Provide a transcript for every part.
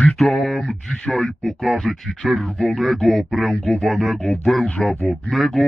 Witam, dzisiaj pokażę Ci czerwonego pręgowanego węża wodnego.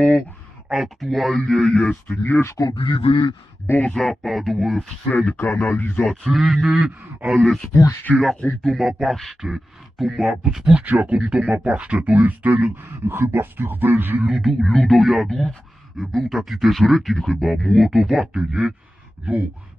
Aktualnie jest nieszkodliwy, bo zapadł w sen kanalizacyjny, ale spójrzcie jaką to ma paszczę. To ma, spójrzcie jaką to ma paszczę, to jest ten chyba z tych węży ludu, ludojadów. Był taki też rekin chyba, młotowaty, nie?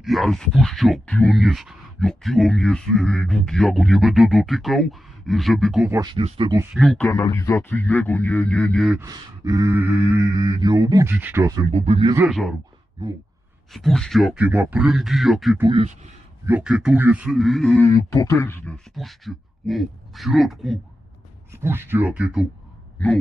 No, ale spójrzcie jaki on jest, jaki on jest y, długi, ja go nie będę dotykał, żeby go właśnie z tego snu kanalizacyjnego nie, nie, nie, y, nie obudzić czasem, bo by mnie zeżarł. No, spójrzcie jakie ma pręgi, jakie to jest, jakie to jest y, y, potężne, spójrzcie, o, w środku, spójrzcie jakie to, no,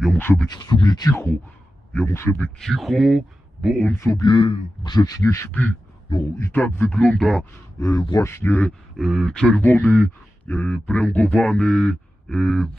ja muszę być w sumie cicho, ja muszę być cicho, bo on sobie grzecznie śpi. No i tak wygląda e, właśnie e, czerwony, e, pręgowany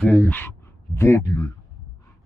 wąż wodny.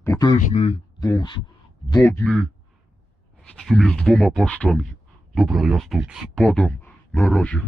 Potężny wąż wodny, w sumie z dwoma paszczami. Dobra, ja stąd spadam. Na razie.